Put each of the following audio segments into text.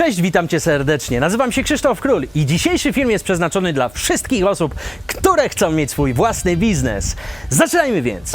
Cześć, witam cię serdecznie. Nazywam się Krzysztof Król i dzisiejszy film jest przeznaczony dla wszystkich osób, które chcą mieć swój własny biznes. Zaczynajmy więc.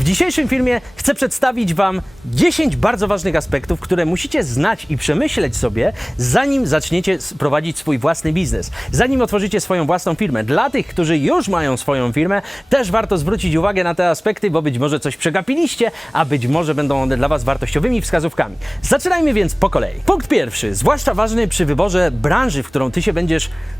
W dzisiejszym filmie chcę przedstawić Wam 10 bardzo ważnych aspektów, które musicie znać i przemyśleć sobie, zanim zaczniecie prowadzić swój własny biznes, zanim otworzycie swoją własną firmę. Dla tych, którzy już mają swoją firmę, też warto zwrócić uwagę na te aspekty, bo być może coś przegapiliście, a być może będą one dla Was wartościowymi wskazówkami. Zaczynajmy więc po kolei. Punkt pierwszy, zwłaszcza ważny przy wyborze branży, w którą Ty się będziesz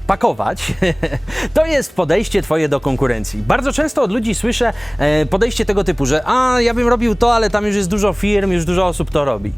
pakować, to jest podejście Twoje do konkurencji. Bardzo często od ludzi słyszę e, podejście tego typu, że a ja bym robił to, ale tam już jest dużo firm, już dużo osób to robi.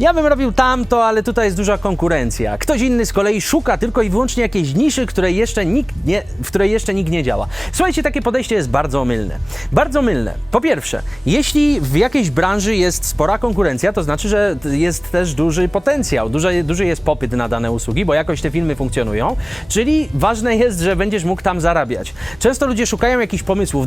Ja bym robił tamto, ale tutaj jest duża konkurencja. Ktoś inny z kolei szuka tylko i wyłącznie jakiejś niszy, której jeszcze nikt nie, w której jeszcze nikt nie działa. Słuchajcie, takie podejście jest bardzo mylne. Bardzo mylne. Po pierwsze, jeśli w jakiejś branży jest spora konkurencja, to znaczy, że jest też duży potencjał, duży, duży jest popyt na dane usługi, bo jakoś te filmy funkcjonują, czyli ważne jest, że będziesz mógł tam zarabiać. Często ludzie szukają jakichś pomysłów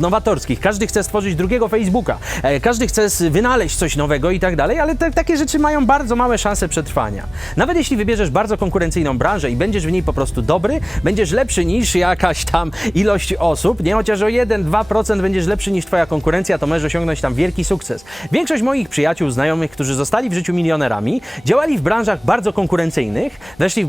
nowatorskich, każdy chce stworzyć drugiego Facebooka, e, każdy chce wynaleźć coś nowego i tak dalej, ale te, takie rzeczy mają bardzo małe szanse przetrwania. Nawet jeśli wybierzesz bardzo konkurencyjną branżę i będziesz w niej po prostu dobry, będziesz lepszy niż jakaś tam ilość osób, nie chociaż o 1-2% będziesz lepszy niż twoja konkurencja, to możesz osiągnąć tam wielki sukces. Większość moich przyjaciół, znajomych, którzy zostali w życiu milionerami, działali w branżach bardzo konkurencyjnych, weszli w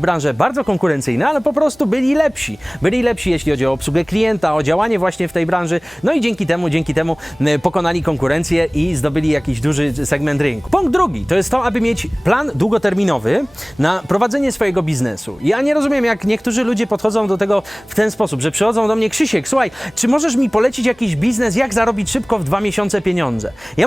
branże bardzo konkurencyjne, ale po prostu byli lepsi. Byli lepsi, jeśli chodzi o obsługę klienta, o działanie właśnie w tej branży, no i dzięki temu, dzięki temu pokonali konkurencję i zdobyli jakiś duży segment rynku. Punkt drugi to jest to, aby mieć plan długoterminowy na prowadzenie swojego biznesu. Ja nie rozumiem, jak niektórzy ludzie podchodzą do tego w ten sposób, że przychodzą do mnie, Krzysiek, słuchaj, czy możesz mi polecić jakiś biznes, jak zarobić szybko w dwa miesiące pieniądze? Ja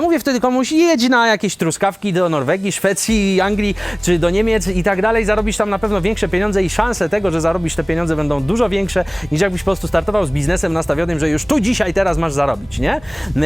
mówię wtedy komuś, jedź na jakieś truskawki do Norwegii, Szwecji, Anglii, czy do Niemiec i tak dalej, zarobisz tam na pewno większe pieniądze i szanse tego, że zarobisz te pieniądze będą dużo większe, niż jakbyś po prostu startował z biznesem nastawionym, że już tu, dzisiaj, teraz masz zarobić, nie?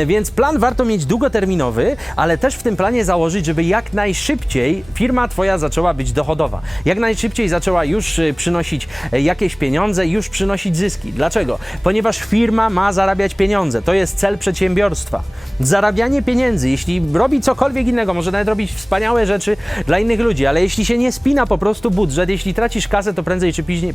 Więc plan warto mieć długoterminowy, ale też w tym planie założyć, żeby jak najszybciej firma Twoja zaczęła być dochodowa. Jak najszybciej zaczęła już y, przynosić e, jakieś pieniądze, już przynosić zyski. Dlaczego? Ponieważ firma ma zarabiać pieniądze. To jest cel przedsiębiorstwa. Zarabianie pieniędzy, jeśli robi cokolwiek innego, może nawet robić wspaniałe rzeczy dla innych ludzi, ale jeśli się nie spina po prostu budżet, jeśli tracisz kasę, to prędzej czy później,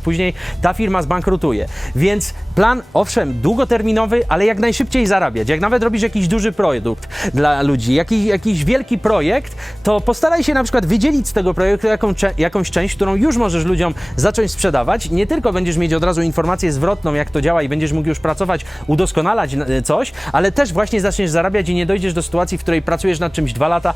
później ta firma zbankrutuje. Więc plan, owszem, długoterminowy, ale jak najszybciej zarabiać. Jak nawet robisz jakiś duży produkt dla ludzi, jakiś, jakiś wielki projekt, to postaraj się na przykład wydzielić z tego projektu jaką, jakąś część, którą już możesz ludziom zacząć sprzedawać. Nie tylko będziesz mieć od razu informację zwrotną, jak to działa i będziesz mógł już pracować, udoskonalać e, coś, ale też właśnie zaczniesz zarabiać i nie dojdziesz do sytuacji, w której pracujesz nad czymś dwa lata,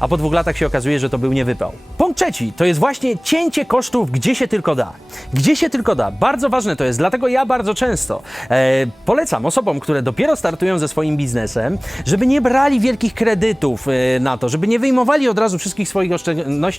a po dwóch latach się okazuje, że to był niewypał. Punkt trzeci to jest właśnie cięcie kosztów, gdzie się tylko da. Gdzie się tylko da. Bardzo ważne to jest, dlatego ja bardzo często e, polecam osobom, które dopiero startują ze swoim biznesem, żeby nie brali wielkich kredytów e, na to, żeby nie wyjmowali od razu wszystkich swoich oszczędności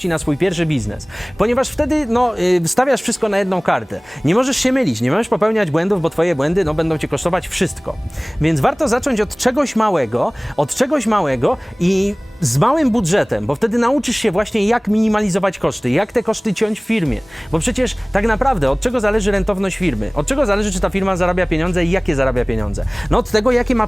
na swój pierwszy biznes, ponieważ wtedy no, y, stawiasz wszystko na jedną kartę. Nie możesz się mylić, nie możesz popełniać błędów, bo twoje błędy no, będą cię kosztować wszystko. Więc warto zacząć od czegoś małego, od czegoś małego i z małym budżetem, bo wtedy nauczysz się właśnie jak minimalizować koszty, jak te koszty ciąć w firmie. Bo przecież tak naprawdę od czego zależy rentowność firmy? Od czego zależy, czy ta firma zarabia pieniądze i jakie zarabia pieniądze? No od tego, jakie ma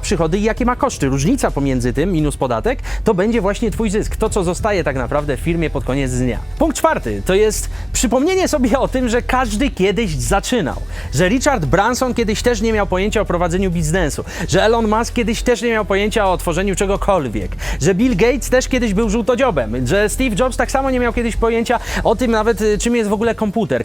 przychody i jakie ma koszty. Różnica pomiędzy tym, minus podatek, to będzie właśnie twój zysk. To, co zostaje tak naprawdę w firmie pod koniec dnia. Punkt czwarty to jest przypomnienie sobie o tym, że każdy kiedyś zaczynał. Że Richard Branson kiedyś też nie miał pojęcia o prowadzeniu biznesu. Że Elon Musk kiedyś też nie miał pojęcia o tworzeniu czegokolwiek. Że Bill Gates też kiedyś był żółtodziobem. Że Steve Jobs tak samo nie miał kiedyś pojęcia o tym nawet, y, czym jest w ogóle komputer.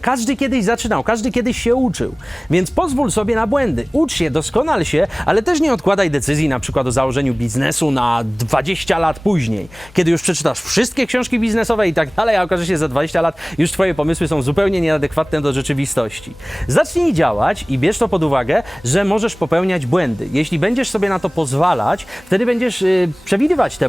Każdy kiedyś zaczynał, każdy kiedyś się uczył. Więc pozwól sobie na błędy. Ucz się, doskonal się, ale też nie odkładaj decyzji na przykład o założeniu biznesu na 20 lat później. Kiedy już przeczytasz wszystkie książki biznesowe i tak dalej, a okaże się, za 20 lat już twoje pomysły są zupełnie nieadekwatne do rzeczywistości. Zacznij działać i bierz to pod uwagę, że możesz popełniać błędy. Jeśli będziesz sobie na to pozwalać, wtedy będziesz y, przewidywać te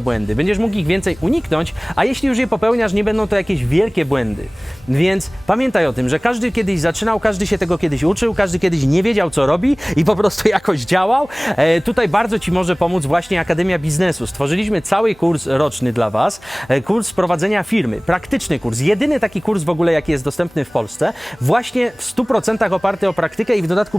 błędy, będziesz mógł ich więcej uniknąć, a jeśli już je popełniasz, nie będą to jakieś wielkie błędy. Więc pamiętaj o tym, że każdy kiedyś zaczynał, każdy się tego kiedyś uczył, każdy kiedyś nie wiedział, co robi i po prostu jakoś działał. E, tutaj bardzo Ci może pomóc właśnie Akademia Biznesu. Stworzyliśmy cały kurs roczny dla Was, e, kurs prowadzenia firmy, praktyczny kurs, jedyny taki kurs w ogóle, jaki jest dostępny w Polsce, właśnie w 100% oparty o praktykę i w dodatku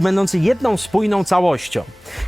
będący jedną spójną całością.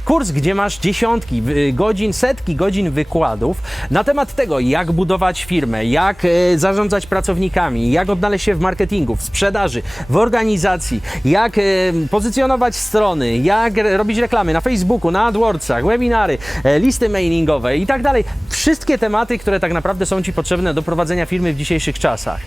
Kurs, gdzie masz dziesiątki godzin, setki godzin wykładów na temat temat tego, jak budować firmę, jak e, zarządzać pracownikami, jak odnaleźć się w marketingu, w sprzedaży, w organizacji, jak e, pozycjonować strony, jak robić reklamy na Facebooku, na AdWordsach, webinary, e, listy mailingowe i tak dalej. Wszystkie tematy, które tak naprawdę są Ci potrzebne do prowadzenia firmy w dzisiejszych czasach.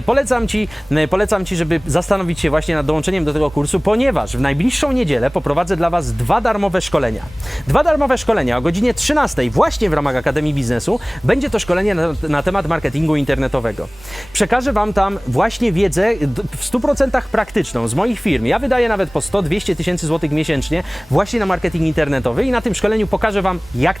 Polecam Ci, polecam Ci, żeby zastanowić się właśnie nad dołączeniem do tego kursu, ponieważ w najbliższą niedzielę poprowadzę dla Was dwa darmowe szkolenia. Dwa darmowe szkolenia o godzinie 13 właśnie w ramach Akademii Biznesu. Będzie to szkolenie na, na temat marketingu internetowego. Przekażę Wam tam właśnie wiedzę w 100% praktyczną z moich firm. Ja wydaję nawet po 100-200 tysięcy złotych miesięcznie właśnie na marketing internetowy i na tym szkoleniu pokażę Wam, jak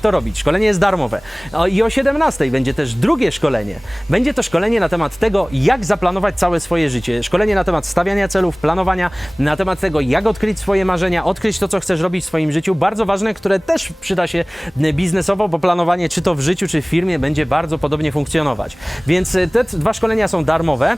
to robić. Szkolenie jest darmowe. O, I o 17 będzie też drugie szkolenie. Będzie to szkolenie na temat tego, jak zaplanować całe swoje życie. Szkolenie na temat stawiania celów, planowania, na temat tego, jak odkryć swoje marzenia, odkryć to, co chcesz robić w swoim życiu. Bardzo ważne, które też przyda się e, biznesowo, bo planowanie, czy to w życiu, czy w firmie, będzie bardzo podobnie funkcjonować. Więc e, te dwa szkolenia są darmowe.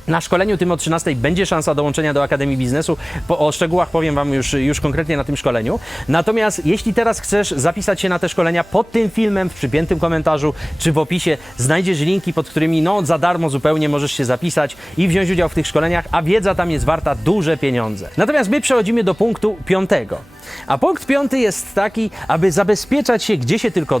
Na szkoleniu tym o 13 będzie szansa dołączenia do Akademii Biznesu. Po, o szczegółach powiem Wam już, już konkretnie na tym szkoleniu. Natomiast jeśli teraz chcesz zapisać się na te szkolenia pod tym filmem, w przypiętym komentarzu czy w opisie, znajdziesz linki, pod którymi no za darmo zupełnie możesz się zapisać i wziąć udział w tych szkoleniach, a wiedza tam jest warta duże pieniądze. Natomiast my przechodzimy do punktu piątego. A punkt piąty jest taki, aby zabezpieczać się gdzie się tylko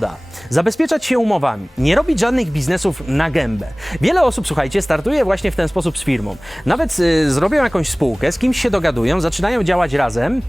da. Zabezpieczać się umowami, nie robić żadnych biznesów na gębę. Wiele osób, słuchajcie, startuje właśnie w ten sposób z firmą. Nawet y, zrobią jakąś spółkę, z kimś się dogadują, zaczynają działać razem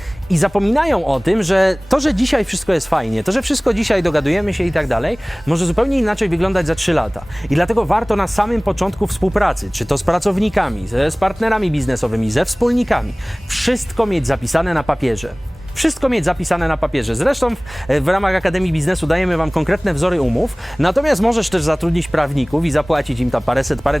i zapominają o tym, że to, że dzisiaj wszystko jest fajnie, to, że wszystko dzisiaj dogadujemy się i tak dalej, może zupełnie inaczej wyglądać za 3 lata. I dlatego warto na samym początku współpracy, czy to z pracownikami, z partnerami biznesowymi, ze wspólnikami, wszystko mieć zapisane na papierze. Wszystko mieć zapisane na papierze. Zresztą w, w ramach Akademii Biznesu dajemy Wam konkretne wzory umów, natomiast możesz też zatrudnić prawników i zapłacić im tam paręset, parę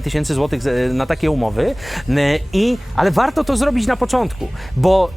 tysięcy złotych na takie umowy. N- I, ale warto to zrobić na początku, bo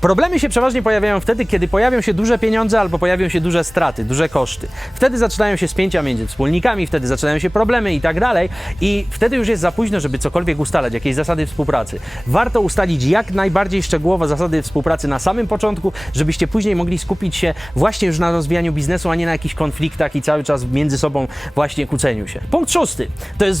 Problemy się przeważnie pojawiają wtedy, kiedy pojawią się duże pieniądze albo pojawią się duże straty, duże koszty. Wtedy zaczynają się spięcia między wspólnikami, wtedy zaczynają się problemy i tak dalej. I wtedy już jest za późno, żeby cokolwiek ustalać, jakieś zasady współpracy. Warto ustalić jak najbardziej szczegółowo zasady współpracy na samym początku, żebyście później mogli skupić się właśnie już na rozwijaniu biznesu, a nie na jakichś konfliktach i cały czas między sobą właśnie kłóceniu się. Punkt szósty to jest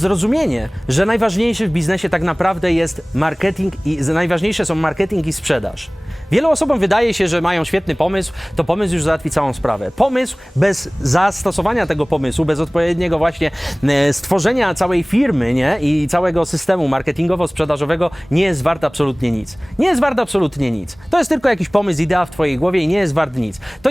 zrozumienie, że najważniejszy w biznesie tak naprawdę jest marketing i najważniejsze są marketing i sprzedaż. Wielu osobom wydaje się, że mają świetny pomysł, to pomysł już załatwi całą sprawę. Pomysł bez zastosowania tego pomysłu, bez odpowiedniego właśnie e, stworzenia całej firmy nie? i całego systemu marketingowo-sprzedażowego nie jest wart absolutnie nic. Nie jest wart absolutnie nic. To jest tylko jakiś pomysł, idea w Twojej głowie i nie jest wart nic. To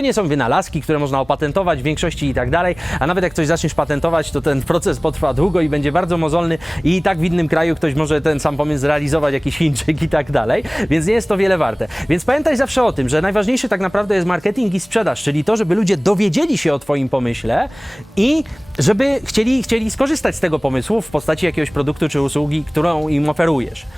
nie są wynalazki, które można opatentować w większości i tak dalej, a nawet jak ktoś zaczniesz patentować, to ten proces potrwa długo i będzie bardzo mozolny i i tak w innym kraju ktoś może ten sam pomysł zrealizować, jakiś Chińczyk i tak dalej, więc nie jest to wiele warte. Więc pamiętaj zawsze o tym, że najważniejszy tak naprawdę jest marketing i sprzedaż, czyli to, żeby ludzie dowiedzieli się o Twoim pomyśle i żeby chcieli, chcieli skorzystać z tego pomysłu w postaci jakiegoś produktu czy usługi, którą im oferujesz.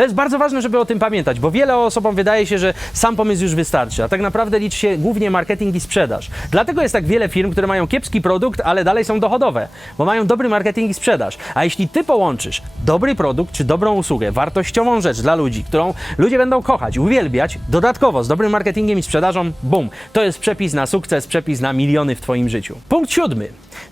To jest bardzo ważne, żeby o tym pamiętać, bo wiele osobom wydaje się, że sam pomysł już wystarczy, a tak naprawdę liczy się głównie marketing i sprzedaż. Dlatego jest tak wiele firm, które mają kiepski produkt, ale dalej są dochodowe, bo mają dobry marketing i sprzedaż. A jeśli ty połączysz dobry produkt czy dobrą usługę, wartościową rzecz dla ludzi, którą ludzie będą kochać, uwielbiać, dodatkowo z dobrym marketingiem i sprzedażą, bum, to jest przepis na sukces, przepis na miliony w twoim życiu. Punkt siódmy.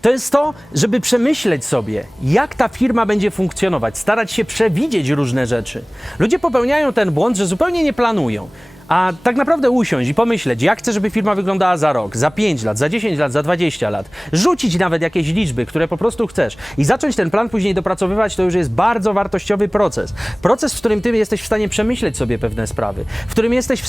To jest to, żeby przemyśleć sobie, jak ta firma będzie funkcjonować, starać się przewidzieć różne rzeczy. Ludzie popełniają ten błąd, że zupełnie nie planują. A tak naprawdę usiąść i pomyśleć, jak chcę, żeby firma wyglądała za rok, za 5 lat, za 10 lat, za 20 lat. Rzucić nawet jakieś liczby, które po prostu chcesz i zacząć ten plan później dopracowywać, to już jest bardzo wartościowy proces. Proces, w którym ty jesteś w stanie przemyśleć sobie pewne sprawy, w którym jesteś w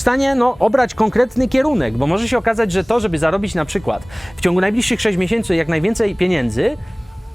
stanie no, obrać konkretny kierunek, bo może się okazać, że to, żeby zarobić na przykład w ciągu najbliższych 6 miesięcy jak najwięcej pieniędzy,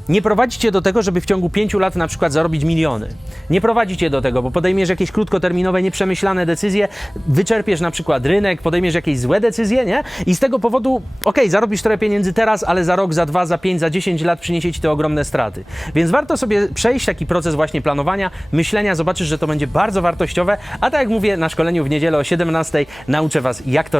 nie prowadzi cię do tego, żeby w ciągu pięciu lat na przykład zarobić miliony. Nie prowadzi cię do tego, bo podejmiesz jakieś krótkoterminowe, nieprzemyślane decyzje, wyczerpiesz na przykład rynek, podejmiesz jakieś złe decyzje, nie? I z tego powodu, okej, zarobisz trochę pieniędzy teraz, ale za rok, za dwa, za pięć, za dziesięć lat przyniesie ci to ogromne straty. Więc warto sobie przejść taki proces właśnie planowania, myślenia, zobaczysz, że to będzie bardzo wartościowe, a tak jak mówię, na szkoleniu w niedzielę o 17 nauczę was, jak to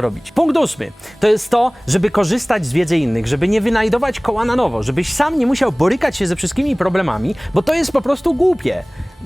robić. Punkt ósmy. To jest to, żeby korzystać z wiedzy innych, żeby nie wynajdować koła na nowo, żebyś sam nie musiał borykać się ze wszystkimi problemami, bo to jest po prostu głupie.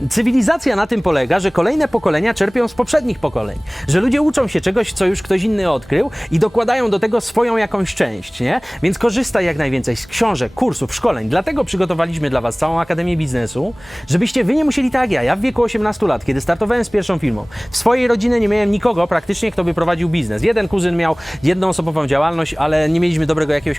Cywilizacja na tym polega, że kolejne pokolenia czerpią z poprzednich pokoleń. Że ludzie uczą się czegoś, co już ktoś inny odkrył i dokładają do tego swoją jakąś część, nie? Więc korzystaj jak najwięcej z książek, kursów, szkoleń. Dlatego przygotowaliśmy dla Was całą Akademię Biznesu, żebyście Wy nie musieli tak ja. Ja w wieku 18 lat, kiedy startowałem z pierwszą firmą, w swojej rodzinie nie miałem nikogo praktycznie, kto by prowadził biznes. Jeden kuzyn miał jednoosobową działalność, ale nie mieliśmy dobrego jakiegoś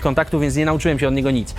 kontaktu, więc nie nauczyłem się od niego nic.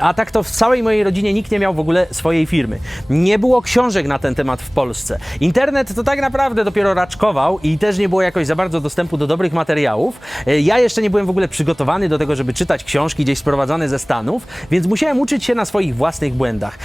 A tak to w całej mojej rodzinie nikt nie miał w ogóle swojej firmy. Nie było książek na ten temat w Polsce. Internet to tak naprawdę dopiero raczkował i też nie było jakoś za bardzo dostępu do dobrych materiałów. E, Ja jeszcze nie byłem w ogóle przygotowany do tego, żeby czytać książki gdzieś sprowadzane ze Stanów, więc musiałem uczyć się na swoich własnych błędach.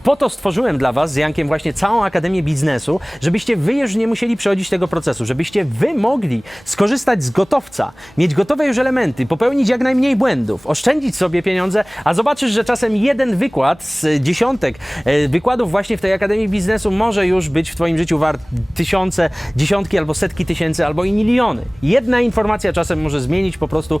Po to stworzyłem dla Was z Jankiem właśnie całą Akademię Biznesu, żebyście Wy już nie musieli przechodzić tego procesu, żebyście Wy mogli skorzystać z gotowca, mieć gotowe już elementy, popełnić jak najmniej błędów, oszczędzić sobie pieniądze, a zobaczysz, że czasem jeden wykład z dziesiątek e, wykładów właśnie w tej Akademii Biznesu może już być w Twoim życiu wart tysiące, dziesiątki albo setki tysięcy, albo i miliony. Jedna informacja czasem może zmienić po prostu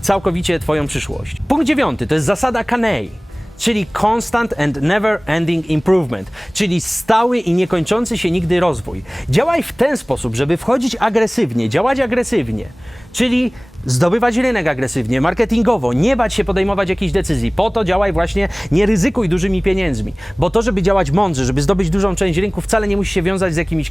całkowicie Twoją przyszłość. Punkt dziewiąty to jest zasada Kanei czyli constant and never ending improvement, czyli stały i niekończący się nigdy rozwój. Działaj w ten sposób, żeby wchodzić agresywnie, działać agresywnie, czyli zdobywać rynek agresywnie, marketingowo, nie bać się podejmować jakichś decyzji. Po to działaj właśnie, nie ryzykuj dużymi pieniędzmi, bo to, żeby działać mądrze, żeby zdobyć dużą część rynku, wcale nie musi się wiązać z jakimiś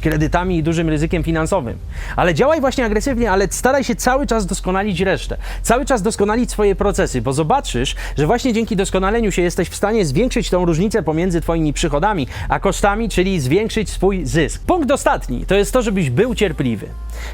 kredytami i dużym ryzykiem finansowym. Ale działaj właśnie agresywnie, ale staraj się cały czas doskonalić resztę, cały czas doskonalić swoje procesy, bo zobaczysz, że właśnie dzięki doskonaleniu się jesteś w stanie zwiększyć tą różnicę pomiędzy Twoimi przychodami a kosztami, czyli zwiększyć swój zysk. Punkt ostatni to jest to, żebyś był cierpliwy.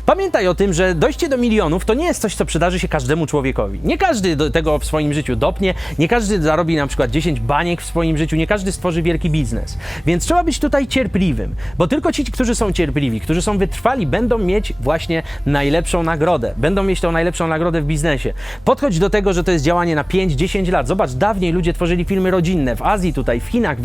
Pamiętaj o tym, że dojście do milionów to nie jest coś, co przydarzy się każdemu człowiekowi. Nie każdy do tego w swoim życiu dopnie, nie każdy zarobi na przykład 10 baniek w swoim życiu, nie każdy stworzy wielki biznes. Więc trzeba być tutaj cierpliwym, bo tylko ci, którzy są cierpliwi, którzy są wytrwali, będą mieć właśnie najlepszą nagrodę. Będą mieć tą najlepszą nagrodę w biznesie. Podchodź do tego, że to jest działanie na 5-10 lat. Zobacz, dawniej ludzie tworzyli firmy rodzinne w Azji tutaj, w Chinach, w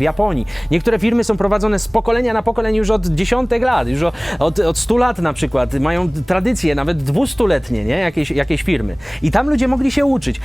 Japonii. Niektóre firmy są prowadzone z pokolenia na pokolenie już od dziesiątek lat, już od, od 100 lat na przykład. Mają tradycje, nawet dwustuletnie, nie? Jakieś, jakieś firmy. I tam ludzie mogli się uczyć.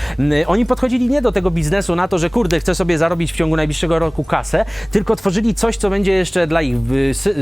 Oni podchodzili nie do tego biznesu na to, że kurde, chcę sobie zarobić w ciągu najbliższego roku kasę, tylko tworzyli coś, co będzie jeszcze dla ich,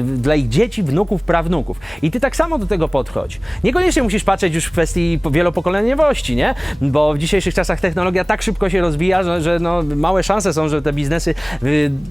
dla ich dzieci, wnuków, prawnuków. I ty tak samo do tego podchodź. Niekoniecznie musisz patrzeć już w kwestii po- wielopokoleniowości, nie? Bo w dzisiejszych czasach technologia tak szybko się rozwija, że, że no, małe szanse są, że te biznesy,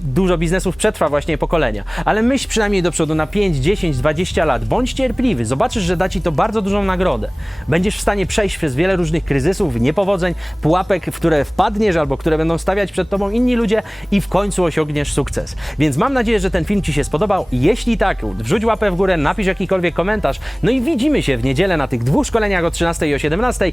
dużo biznesów przetrwa właśnie pokolenia. Ale myśl przynajmniej do przodu na 5, 10, 20 lat. Bądź cierpliwy. Zobaczysz, że da ci to bardzo dużą nagrodę. Będziesz w stanie przejść przez wiele różnych kryzysów, niepowodzeń, pułapek, w które wpadniesz albo które będą stawiać przed tobą inni ludzie i w końcu osiągniesz sukces. Więc mam nadzieję, że ten film ci się spodobał. Jeśli tak, wrzuć łapę w górę, napisz jakikolwiek komentarz. No i widzimy się w niedzielę na tych dwóch szkoleniach o 13 i o 17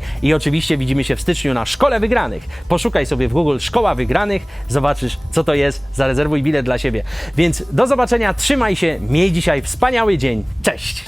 i oczywiście widzimy się w styczniu na Szkole Wygranych. Poszukaj sobie w Google Szkoła Wygranych, zobaczysz co to jest, zarezerwuj bilet dla siebie. Więc do zobaczenia, trzymaj się, miej dzisiaj wspaniały dzień. Cześć!